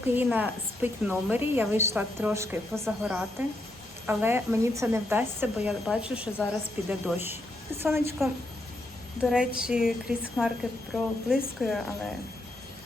поки Іна спить в номері, я вийшла трошки позагорати, але мені це не вдасться, бо я бачу, що зараз піде дощ. Сонечко, до речі, крізь хмарки проблискує, але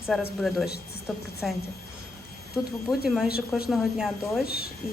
зараз буде дощ, це 100%. Тут в Буді майже кожного дня дощ, і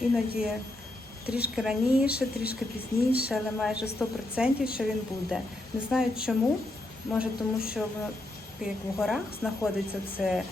іноді трішки раніше, трішки пізніше, але майже 100% що він буде. Не знаю чому. Може, тому що як в горах знаходиться це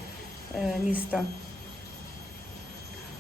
е, місто.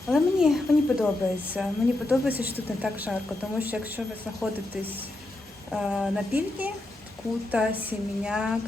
Але мені, мені подобається. Мені подобається, що тут не так жарко, тому що якщо ви знаходитесь е, на півдні, Кута, Сіміняк,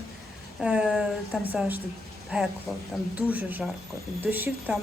е, там завжди пекло, там дуже жарко. Дощів там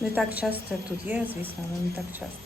не так часто, як тут є, звісно, але не так часто.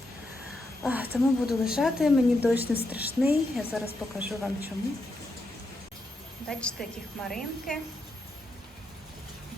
Тому буду лежати, мені дощ не страшний. Я зараз покажу вам чому. Бачите, які хмаринки.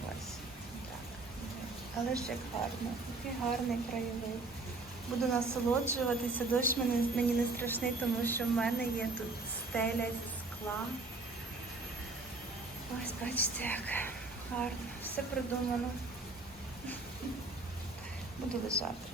Ось так. Але ж як гарно, який гарний краєвид. Буду насолоджуватися. Дощ мені, мені не страшний, тому що в мене є тут стеля зі скла. Ось бачите, як гарно. Все продумано. Буду лежати.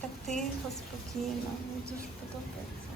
Так тихо, спокійно. Мені дуже подобається.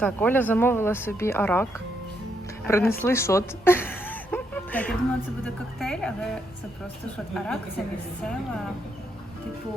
Так, Оля замовила собі арак. Принесли шот. Так, я думала, це буде коктейль, але це просто шот. Арак це місцева, типу,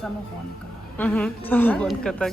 самогонка. Угу. Самогонка, так.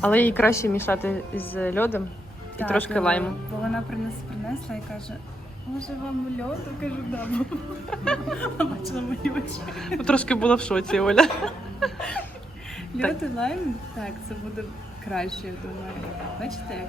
Але її краще мішати з льодом і Так, трошки е, лайму. Бо вона принес, принесла і каже, може вам льоду? Кажу, да. бо Бачила мої очі. Трошки була в шоці, Оля. Льод і лайм, так, це буде краще, я думаю. Бачите, як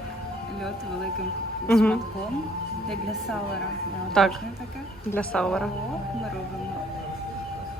льод великим Мгм. шматком, як для сауера. Так. Таке. Для сауера. О, ми робимо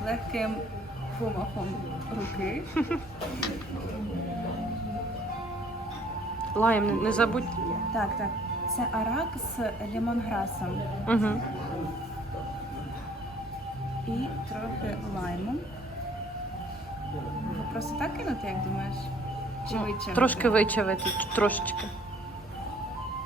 легким помахом руки. Лайм, не- не забудь. Так, так. Це арак з лемонграсом Угу. і трохи лаймом. Просто так кинути, як думаєш? Чи вичавити? Трошки вичавити, ч- трошечки.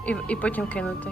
І, і потім кинути.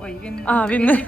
Ой, він А, він не.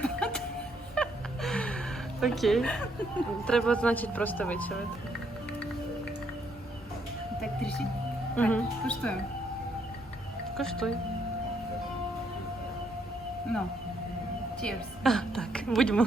Окей. Треба, значить, просто вичавити. так трішить. Угу. Так, куштуємо. Коштуй. Ну. Cheers. А, так, будьмо.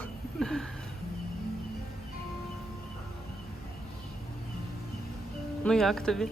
Ну як тобі?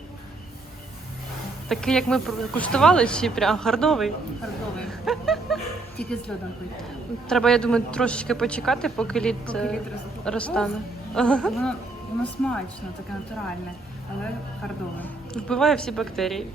Такий, як ми куштували, чи прям хардовий? Хардовий. Тільки з льодом пить. Треба, я думаю, трошечки почекати, поки лід, Поки е, лід роз- розтане. Воно, воно смачно, таке натуральне, але хардове. Вбиває всі бактерії.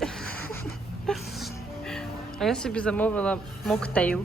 А я собі замовила моктейл.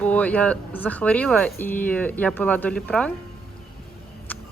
Бо я захворіла і я пила доліпран.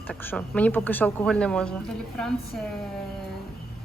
Так що мені поки що алкоголь не можна. Деліпран це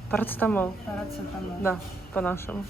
Парацетамол. парацетамол. Да, по-нашому.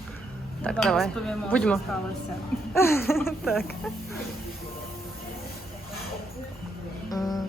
Так, Вам давай. розповімо, Будьмо. що сталося. Так. М.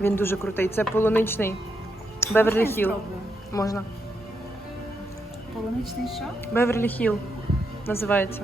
Він дуже крутий. Це полуничний. Беверлі Можна я Хіл. спробую? Можна. Полуничний що? Беверлі Хіл називається.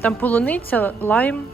Там полуниця, лайм,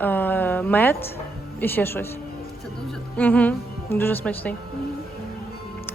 е, мед і ще щось. Це дуже Угу. Дуже смачний.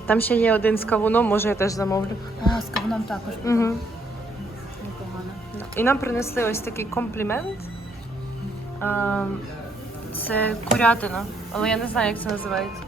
Там ще є один з кавуном, може я теж замовлю. А, з кавуном також Угу. непогано. І нам принесли ось такий комплімент. Е, Це курятина, але я не знаю, як це називається.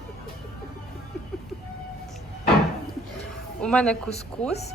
У мене кускус,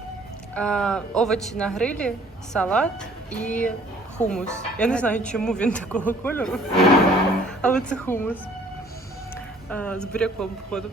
е, овочі на грилі, салат і хумус. Я не знаю, чому він такого кольору, але це хумус. Е, З буряком, походу.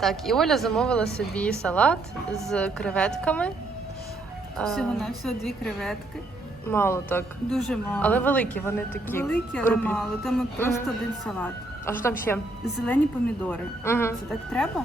Так, і Оля замовила собі салат з креветками. Е, Всього на всього дві креветки. Мало так. Дуже мало. Але великі вони такі. великі, але крупні. мало. Там от просто Мгм. один салат. А що там ще? Зелені помідори. Угу. Це так треба?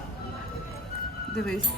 Дивись.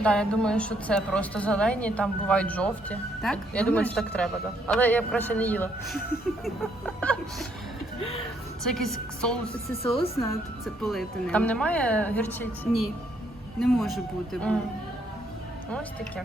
Да, я думаю, що це просто зелені, там бувають жовті. Так? Я думаю, що так треба, да. Але я краще не їла. Це якийсь соус. Це соус на це полити ним. Там немає гірчиці. Ні, не може бути. Мгм. Ось таке.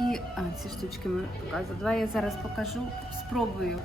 І а, ці штучки ми показували. Давай я зараз покажу, спробую.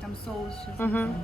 Там соус ще. Угу.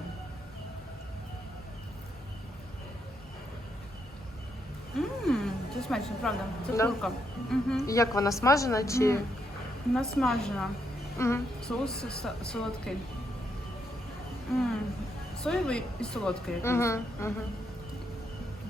Ммм, це смачно, правда. Це Да. курка. Угу. Як вона смажена чи. Вона смажена. Угу. Соус со- солодкий. Соєвий і солодкий якийсь. Угу. Угу.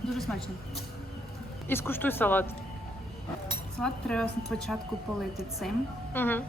Дуже смачно. І скуштуй салат. Салат треба спочатку полити цим. Угу.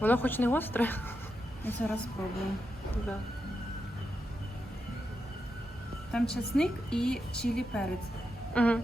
Воно хоч не гостре. Я зараз спробую. Да. Там чесник і чилі перець. Угу.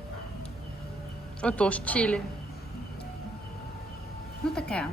Отож, чилі. Ну таке.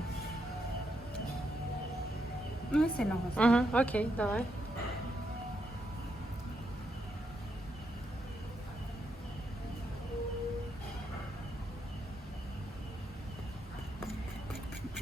Ну, не сильно гостро. Угу. Окей, давай.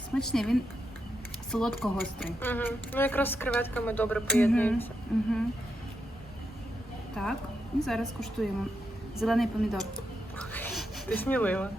Смачний, він солодко-гострий. Угу. Ну якраз з креветками добре поєднується. Угу. Так, і зараз куштуємо. Зелений помідор. Ти смілива.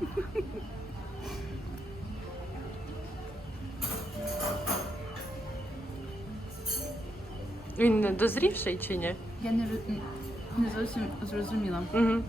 Він не дозрівший чи ні? Я не, ро- не зовсім зрозуміла. Угу.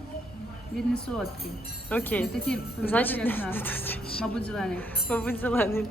Він не солодкий. Не Окей. такий помідор, Значить, не як дозрівший. Мабуть, зелений. Мабуть, зелений.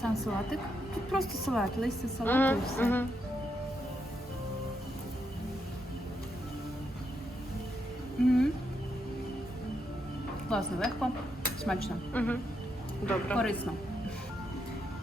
Сам салатик. Тут просто салат, листя салату Угу. і все. Угу. Мгм. Класно, легко, смачно, Угу. Добре. корисно.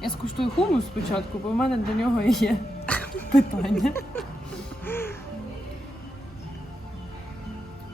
Я скуштую хумус спочатку, бо в мене до нього є питання.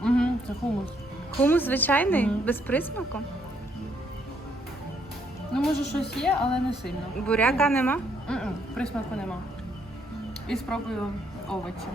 Угу, це хумус. Хумус звичайний, Мгм. без присмаку. Ну, може, щось є, але не сильно. Буряка нема. М-м, Присмаку нема. І спробую овочі.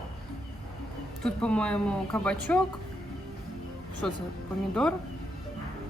Тут, по-моєму, кабачок. Що це? Помідор,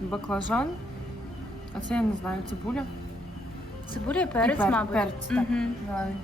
баклажан. А це я не знаю, цибуля. Цибуля і перець, пер- мабуть. перець, так. Мгм. Давай.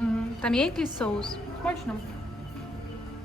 Мгм. Там є якийсь соус? Смачно.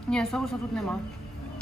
Ні, соусу тут нема.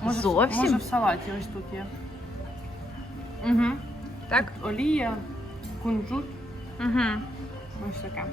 Може, в- Зовсім? Може в салаті ось тут є. Угу. Так? Олія, кунжут, Угу. ось таке.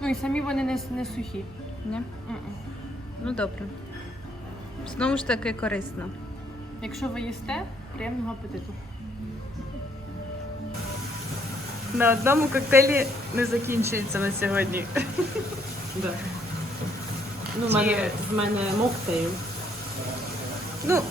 Ну і самі вони не, с- не сухі. Ні? Ну добре. Знову ж таки корисно. Якщо ви їсте, приємного апетиту. На одному коктейлі не закінчується на сьогодні. Да. Ну, в мене- в мене моктейл. Ну,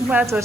мене теж.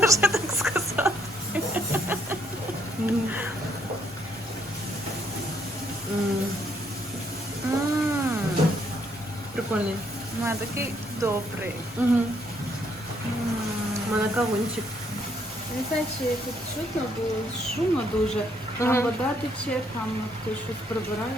Можна так сказати. М, Прикольний. У мене такий добрий. Угу. У мене кавунчик. Не знаю, чи тут чутно було шумно дуже. Там Мгм. вода тече, там хтось щось прибирає.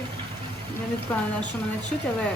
Я не впевнена, що мене чути, але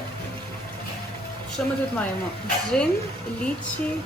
що ми тут маємо? Джин, лічі,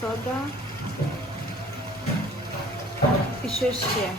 сода. І що ще?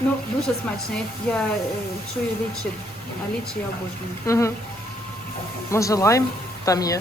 ну, дуже смачно. Я, я е, чую лічі, а лічі я обожнюю. Угу. Може лайм там є.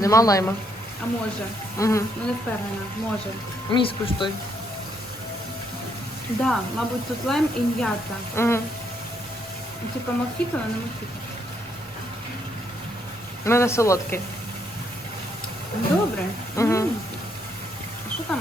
Нема лайма. А може? Угу. Ну не впевнена, може. Мій скуштуй. Да, мабуть, тут лайм і м'ята. Угу. Типа мохіто, але не мохіто. У мене солодкий. Добре. М. А що там?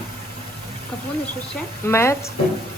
Кавуни, що ще? Мед.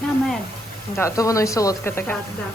А, мед. Да, то воно і солодке таке. Так, так.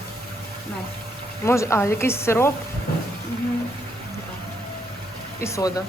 Мед. Може, а, якийсь сироп Угу. і сода.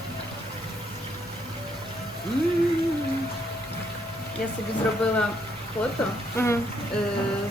Я собі зробила фото е,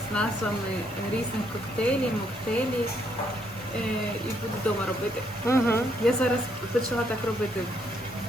з назвами різних коктейлів, моктейлів е, і буду вдома робити. Я зараз почала так робити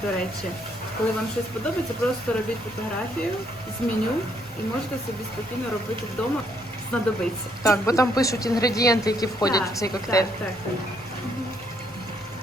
До речі, коли вам щось подобається, просто робіть фотографію з меню і можете собі спокійно робити вдома. Знадобиться. Так, бо там пишуть інгредієнти, які входять Так, в цей коктейль. Так, так,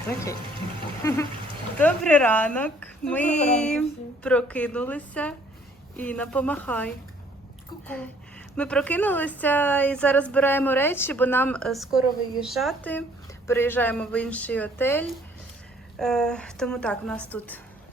так. Окей. Добрий ранок. Ми прокинулися. Інна, помахай. Ми прокинулися і зараз збираємо речі, бо нам е, скоро виїжджати. Переїжджаємо в інший отель. Е, тому так, у нас тут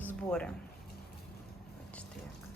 збори. Бачите як.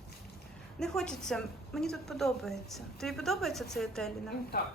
Не хочеться, мені тут подобається. Тобі подобається цей отель? Інна? Так,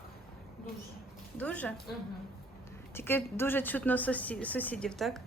дуже. Дуже? Угу. Тільки дуже чутно сусі- сусідів, так?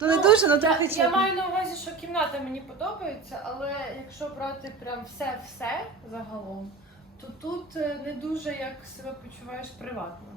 Ну, не дуже, але трохи я, я маю на увазі, що кімната мені подобається, але якщо брати прям все-все загалом, то тут е, не дуже як себе почуваєш приватно.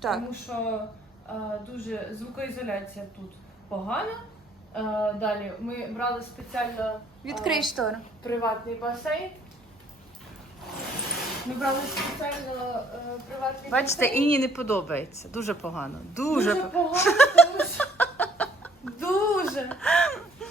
Так. Тому що е, дуже звукоізоляція тут погана. Е, далі ми брали спеціально Відкрий е, приватний басейн. Ми брали спеціально е, приватний Бачите, басейн. Іні не подобається. Дуже погано. Дуже Дуже, погано, тому що дуже.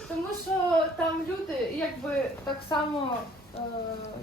Тому що там люди, якби так само е,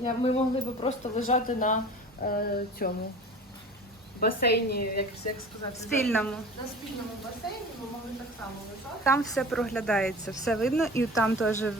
я- ми могли би просто лежати на е, цьому басейні, як, як сказати, спільному. на спільному басейні ми могли так само лежати. Там все проглядається, все видно, і там теж е,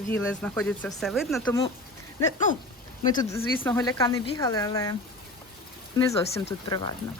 віли знаходяться, все видно. Тому не, ну, ми тут, звісно, голяка не бігали, але не зовсім тут приватно.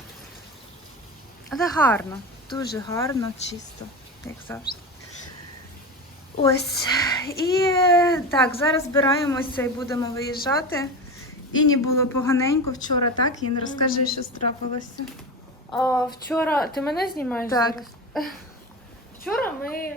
Але гарно, дуже гарно, чисто, як завжди. Ось. І так, зараз збираємося і будемо виїжджати. Іні було поганенько вчора, так? Ін, розкажи, що трапилося. А, вчора ти мене знімаєш? Так. зараз? Вчора ми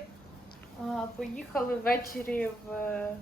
а, поїхали ввечері в е,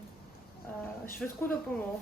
е, швидку допомогу.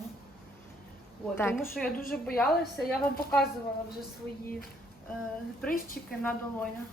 От, Так. Тому що я дуже боялася, я вам показувала вже свої е, прищики на долонях.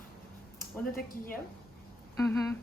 Вони такі є. Угу.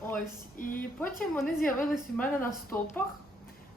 Ось. І потім вони з'явились у мене на стопах,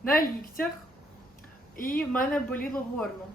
на ліктях, і в мене боліло горло.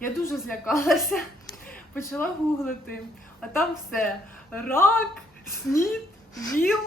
Я дуже злякалася, почала гуглити, а там все рак, снід, ВІЛ.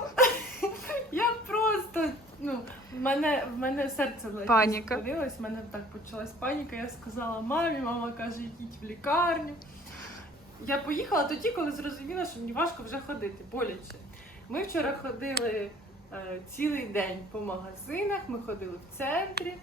Я просто, ну, в мене, в мене серце Паніка. в мене так почалась паніка. Я сказала мамі, мама каже, йдіть в лікарню. Я поїхала тоді, коли зрозуміла, що мені важко вже ходити, боляче. Ми вчора ходили е, цілий день по магазинах, ми ходили в центрі.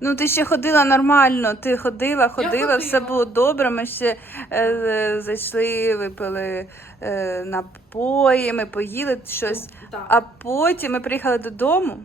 Ну, ти ще ходила нормально, ти ходила, ходила, ходила. все було добре. Ми ще е, зайшли, випили е, напої, ми поїли щось. Так. А потім ми приїхали додому,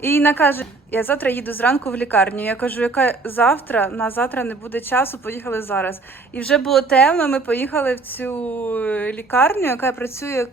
і Інна каже: я завтра їду зранку в лікарню. Я кажу, яка завтра, на завтра не буде часу, поїхали зараз. І вже було темно, ми поїхали в цю лікарню, яка працює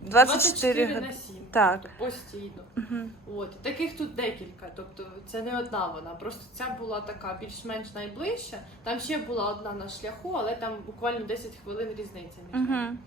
24 на години. 7. Так. Тобто постійно. Мгм. От таких тут декілька. Тобто це не одна вона. Просто ця була така більш-менш найближча. Там ще була одна на шляху, але там буквально 10 хвилин різниця між ними. Мгм.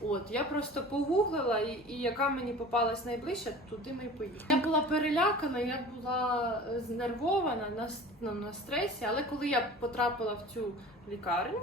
От я просто погуглила, і, і яка мені попалась найближча, туди ми і поїхали. Я була перелякана, я була е, знервована на, с- ну, на стресі, але коли я потрапила в цю лікарню,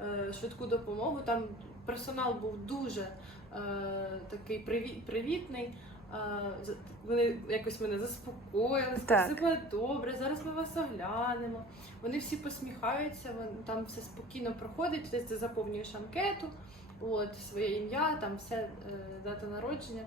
е, швидку допомогу, там персонал був дуже такий привіт, привітний. Е, вони якось мене заспокоїли, сказали, все буде добре, зараз ми вас оглянемо. Вони всі посміхаються, там все спокійно проходить, ти, заповнюєш анкету, от, своє ім'я, там все, е, дата народження.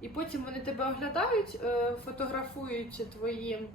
І потім вони тебе оглядають, е, фотографують твої.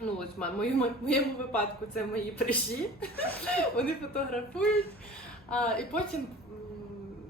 Ну, ось в моєму, моєму випадку це мої прищі. Вони фотографують, а, і потім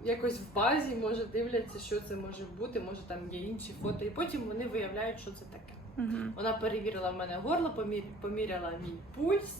якось в базі може дивляться, що це може бути, може там є інші фото, і потім вони виявляють, що це таке. Мгм. Вона перевірила в мене горло, помір, поміряла мій пульс,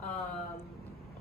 а,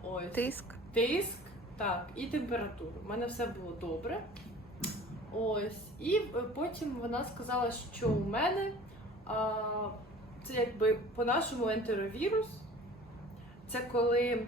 ось, Тиск. тиск, так, і температуру. У мене все було добре. Ось. І е, потім вона сказала, що у мене а, це якби по-нашому ентеровірус. Це коли е,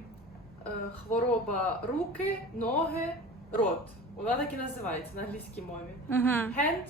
хвороба руки, ноги, рот. Вона так і називається на англійській мові. Мгм. Hand,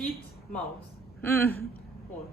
feet, mouth. Мгм. От.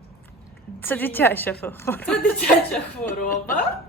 Це дитяча хвороба. Це дитяча хвороба.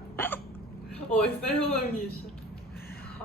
Ось найголовніше.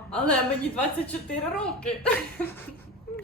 Але мені 24 роки.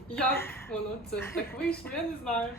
Як воно це так вийшло, я не знаю.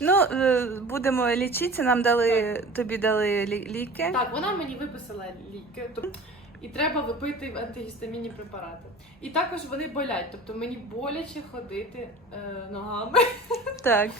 Ну, е, будемо лічитися, нам дали, тобі дали лі- ліки. Так, вона мені виписала ліки, тобто, і треба випити антигістамінні препарати. І також вони болять, тобто мені боляче ходити е, ногами, Так.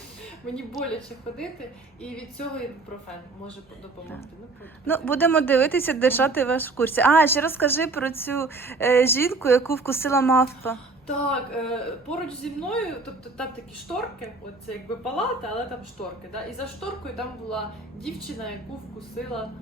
мені боляче ходити, і від цього ібупрофен може допомогти. Ну, Ну, будемо дивитися, держати вас в курсі. А, ще розкажи про цю е, жінку, яку вкусила мавпа. Так, е, поруч зі мною, тобто там такі шторки, от це якби палата, але там шторки. Да? І за шторкою там була дівчина, яку вкусила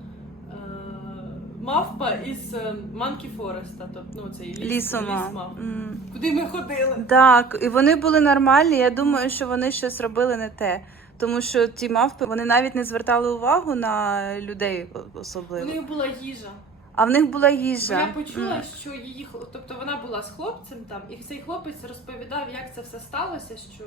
мавпа із е, Манкі Фореста, тобто ну, цей ліс, Лісома. ліс мавп. М. Куди ми ходили? Так, і вони були нормальні. Я думаю, що вони щось робили не те. Тому що ті мавпи вони навіть не звертали увагу на людей о- У особливо. них була їжа. А в них була їжа. я почула, М. що її хл- тобто вона була з хлопцем там, і цей хлопець розповідав, як це все сталося, що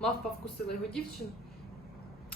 мавпа вкусила його дівчину.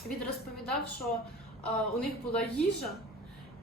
Він розповідав, що а, у них була їжа,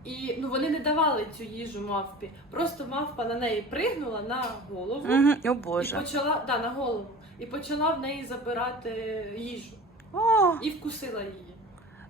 і ну вони не давали цю їжу мавпі. Просто мавпа на неї пригнула на голову Мгм. О і Боже. почала да, на голову. І почала в неї забирати їжу О, і вкусила її.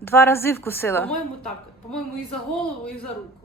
два рази вкусила. По-моєму, так. По-моєму, і за голову, і за руку.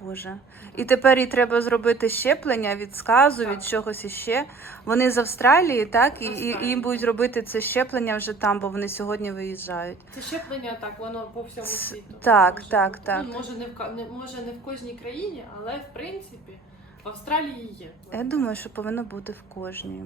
Боже. І тепер їй треба зробити щеплення від сказу, від чогось іще. Вони з Австралії, так? І, і, їм будуть робити це щеплення вже там, бо вони сьогодні виїжджають. Це щеплення так, воно по всьому світу. Так, може так, бути. так. Ну, може, не в не може не в кожній країні, але в принципі в Австралії є. Я думаю, що повинно бути в кожній.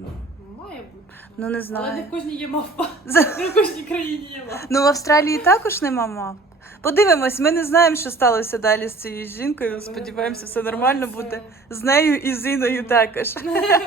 Має бути. Ну не Але не знаю. в кожній є мавпа. Не в кожній країні є мавпа. Ну в Австралії також нема мав. Подивимось, ми не знаємо, що сталося далі з цією жінкою. Сподіваємося, все нормально буде з нею і з Іною також.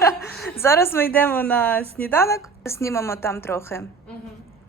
Зараз ми йдемо на сніданок, знімемо там трохи.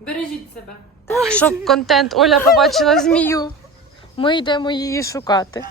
Бережіть себе. Шок контент. Оля побачила змію. Ми йдемо її шукати.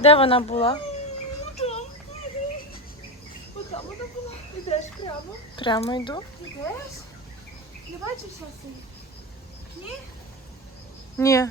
Де вона була? Отам вона була. Ідеш прямо. Прямо йду. Ідеш? Не бачиш нас? Ні?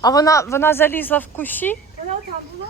А вона, вона залізла в кущі? Вона отам була.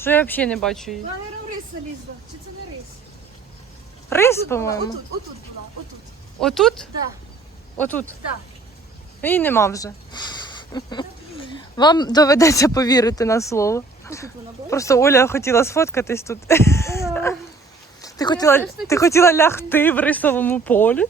Що я взагалі не бачу її. Вона не рис залізла. Чи це не рис? Рис, по-моєму. Отут, отут була, отут. Отут? Так, Отут. так. Її нема вже. Вам доведеться повірити на слово. Просто Оля хотіла сфоткатись тут. Ти хотіла, ж таки ти хотіла лягти в рисовому полі.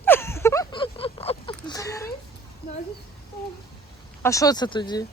А що це тоді?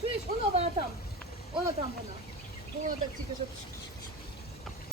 Чуєш, воно вона там. Воно там вона. Бо Воно так тільки що.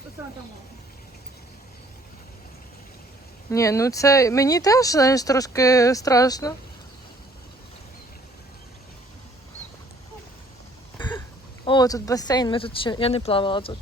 Ось вона там. була. Ні, ну це мені теж, знаєш, трошки страшно. О, тут басейн, ми тут ще. Я не плавала тут.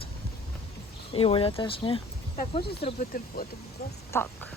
І Оля теж ні. Так, хочеш зробити фото, будь ласка? Так.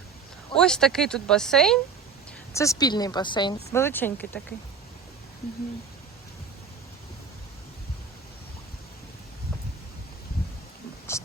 Ось такий тут басейн. Це спільний басейн. Величенький такий.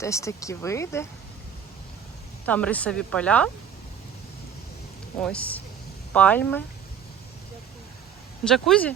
Ось такі види. Там рисові поля. Ось. Пальми. Джакузі?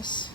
Ось.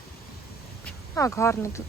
Так, гарно тут.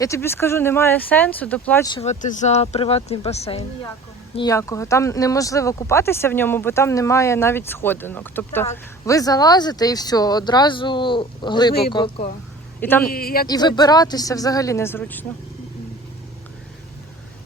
Я тобі скажу, немає сенсу доплачувати за приватний басейн. Ніякого. Ніякого. Там неможливо купатися в ньому, бо там немає навіть сходинок. Тобто Так, ви залазите і все, одразу глибоко. І там як і вибиратися взагалі незручно.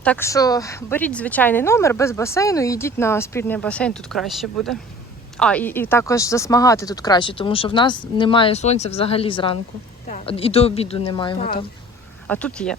Так що беріть звичайний номер без басейну і йдіть на спільний басейн, тут краще буде. А, і, і також засмагати тут краще, тому що в нас немає сонця взагалі зранку. Так. І до обіду немає його Так. там. А тут є.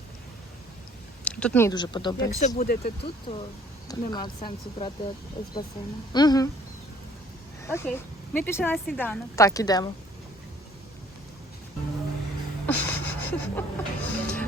Тут мені дуже подобається. Якщо будете тут, то нема сенсу брати з басейну. Угу. Окей. Ми пішли на сніданок. Так, ідемо.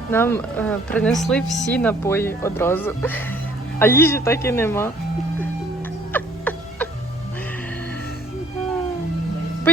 Нам е, принесли всі напої одразу, а їжі так і нема.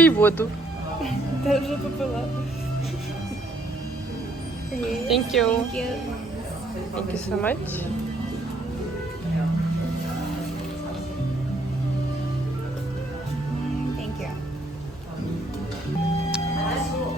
Пий воду. Та вже попила. Thank you. Thank you so much.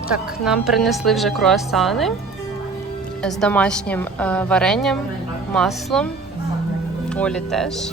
Так, нам принесли вже круасани з домашнім е, варенням, маслом. Олі теж.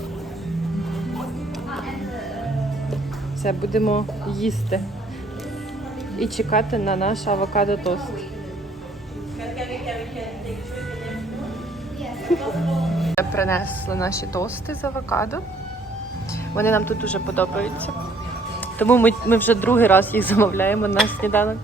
Все, будемо їсти. І чекати на наш авокадо тост. Принесли наші тости з авокадо. Вони нам тут дуже подобаються. Тому ми, ми вже другий раз їх замовляємо на сніданок.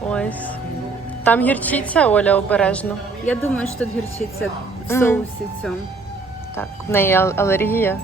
Ось. Там гірчиця, Оля, обережно. Я думаю, що тут гірчиця в соусі цьому. Так, в неї алергія.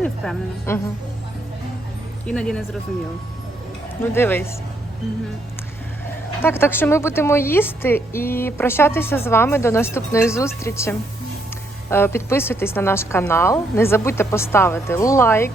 Не впевнена. Угу. Іноді не зрозуміло. Ну дивись. Так, так що ми будемо їсти і прощатися з вами до наступної зустрічі. Е, Підписуйтесь на наш канал, не забудьте поставити лайк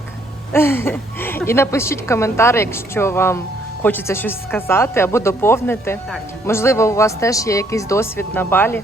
і напишіть коментар, якщо вам хочеться щось сказати або доповнити. Так. Можливо, у вас теж є якийсь досвід на балі.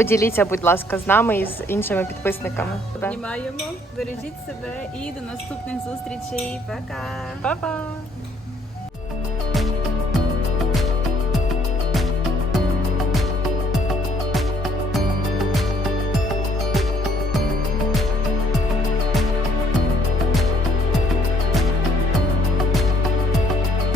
Поділіться, будь ласка, з нами і з іншими підписниками. Обнімаємо, бережіть себе і до наступних зустрічей. Пока! Па-па!